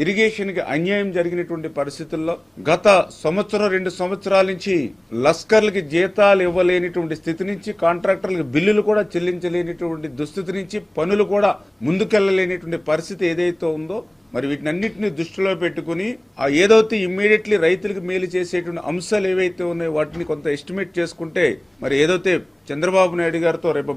ఇరిగేషన్కి అన్యాయం జరిగినటువంటి పరిస్థితుల్లో గత సంవత్సరం రెండు సంవత్సరాల నుంచి లస్కర్లకి జీతాలు ఇవ్వలేనిటువంటి స్థితి నుంచి కాంట్రాక్టర్లకు బిల్లులు కూడా చెల్లించలేనిటువంటి దుస్థితి నుంచి పనులు కూడా ముందుకెళ్ళలేనిటువంటి పరిస్థితి ఏదైతే ఉందో మరి వీటినన్నింటినీ దృష్టిలో పెట్టుకుని ఆ ఏదైతే ఇమ్మీడియట్లీ రైతులకు మేలు చేసేటువంటి అంశాలు ఏవైతే ఉన్నాయో వాటిని కొంత ఎస్టిమేట్ చేసుకుంటే మరి ఏదైతే చంద్రబాబు నాయుడు గారితో రేపు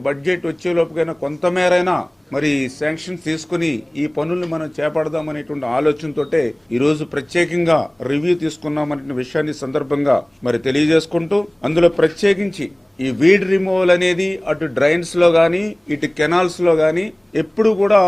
బడ్జెట్ వచ్చేలోపుకైనా కొంతమేరైనా మరి శాంక్షన్ తీసుకుని ఈ పనుల్ని మనం చేపడదామనేటువంటి ఆలోచనతోటే ఈరోజు ప్రత్యేకంగా రివ్యూ తీసుకున్నామనే విషయాన్ని సందర్భంగా మరి తెలియజేసుకుంటూ అందులో ప్రత్యేకించి ఈ వీడ్ రిమూవల్ అనేది అటు డ్రైన్స్లో గాని ఇటు కెనాల్స్లో గాని ఎప్పుడు కూడా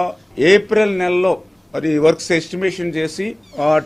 ఏప్రిల్ నెలలో మరి వర్క్స్ ఎస్టిమేషన్ చేసి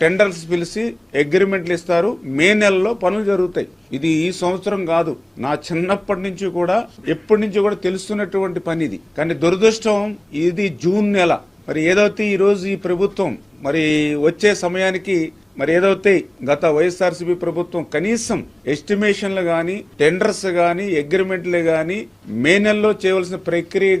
టెండర్స్ పిలిచి అగ్రిమెంట్లు ఇస్తారు. మే నెలలో పనులు జరుగుతాయి. ఇది ఈ సంవత్సరం కాదు. నా చిన్నప్పటి నుంచి కూడా ఎప్పటి నుంచి కూడా తెలుస్తున్నటువంటి పని ఇది. కానీ దురదృష్టం ఇది జూన్ నెల. మరి ఏదైతే ఈ రోజు ఈ ప్రభుత్వం మరి వచ్చే సమయానికి మరి ఏదైతే గత వైఎస్ఆర్సీపీ ప్రభుత్వం కనీసం ఎస్టిమేషన్లు కానీ టెండర్స్ కానీ అగ్రిమెంట్లు కానీ మే నెలలో చేయవలసిన ప్రక్రియ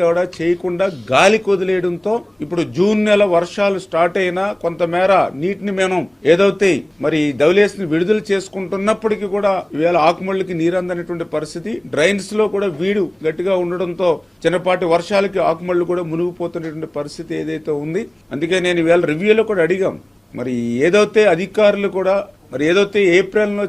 కూడా చేయకుండా గాలి కుదిలేయడంతో ఇప్పుడు జూన్ నెల వర్షాలు స్టార్ట్ అయినా కొంతమేర నీటిని మనం ఏదైతే మరి ధవలేసిని విడుదల చేసుకుంటున్నప్పటికీ కూడా ఇవాళ ఆకుమళ్ళకి నీరు అందనటువంటి పరిస్థితి. డ్రైన్స్లో కూడా వీడు గట్టిగా ఉండడంతో చిన్నపాటి వర్షాలకి ఆకుమళ్ళు కూడా మునిగిపోతున్నటువంటి పరిస్థితి ఏదైతే ఉంది. అందుకే నేను ఇవాళ రివ్యూలో కూడా అడిగాం. మరి ఏదైతే అధికారులు కూడా మరి ఏదైతే ఏప్రిల్లో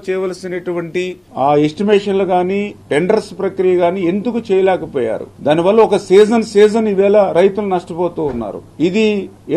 చేయవలసినటువంటి ఆ ఎస్టిమేషన్లు కానీ టెండర్స్ ప్రక్రియ కానీ ఎందుకు చేయలేకపోయారు? దానివల్ల ఒక సీజన్ సీజన్ ఈవేళ రైతులు నష్టపోతూ ఉన్నారు. ఇది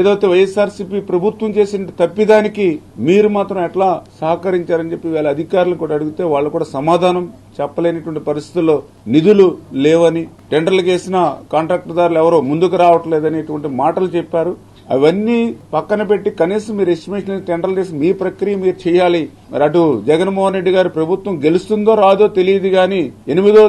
ఏదైతే వైఎస్ఆర్సీపీ ప్రభుత్వం చేసిన తప్పిదానికి మీరు మాత్రం ఎట్లా సహకరించారని చెప్పి వీళ్ళ అధికారులు కూడా అడిగితే వాళ్ళు కూడా సమాధానం చెప్పలేనటువంటి పరిస్థితుల్లో నిధులు లేవని టెండర్లకు వేసిన కాంట్రాక్టర్దారులు ఎవరో ముందుకు రావట్లేదనేటువంటి మాటలు చెప్పారు. అవన్నీ పక్కన పెట్టి కనీసం మీరు ఎస్టిమేషన్ టెండర్లు చేసి మీ ప్రక్రియ మీరు చేయాలి. మరి అటు జగన్మోహన్ రెడ్డి గారి ప్రభుత్వం గెలుస్తుందో రాదో తెలియదు గాని ఎనిమిదో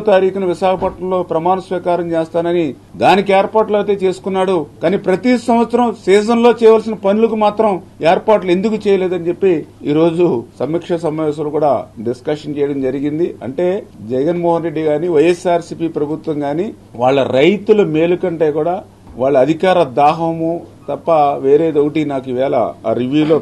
తారీఖున విశాఖపట్నంలో ప్రమాణ స్వీకారం చేస్తానని దానికి ఏర్పాట్లు అయితే చేసుకున్నాడు. కానీ ప్రతి సంవత్సరం సీజన్లో చేయవలసిన పనులకు మాత్రం ఏర్పాట్లు ఎందుకు చేయలేదని చెప్పి ఈ రోజు సమీక్ష సమావేశంలో కూడా డిస్కషన్ చేయడం జరిగింది. అంటే జగన్మోహన్ రెడ్డి గాని వైఎస్ఆర్సీపీ ప్రభుత్వం గాని వాళ్ళ రైతుల మేలు కంటే కూడా వాళ్ళ అధికార దాహము తప్ప వేరేది ఒకటి నాకు ఈవేళ ఆ రివ్యూలో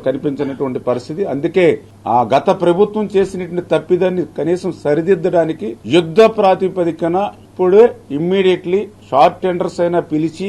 కనిపించినటువంటి పరిస్థితి. అందుకే ఆ గత ప్రభుత్వం చేసినటువంటి తప్పిదాన్ని కనీసం సరిదిద్దడానికి యుద్ధ ప్రాతిపదికన ఇప్పుడే ఇమ్మీడియట్లీ షార్ట్ టెండర్స్ అయినా పిలిచి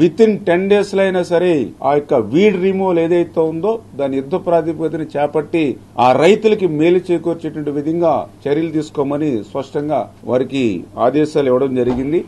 విత్ ఇన్ టెన్ డేస్లో అయినా సరే ఆ యొక్క వీడ్ రిమూవల్ ఏదైతే ఉందో దాని యుద్ధ ప్రాతిపదికన చేపట్టి ఆ రైతులకి మేలు చేకూర్చేటువంటి విధంగా చర్యలు తీసుకోమని స్పష్టంగా వారికి ఆదేశాలు ఇవ్వడం జరిగింది.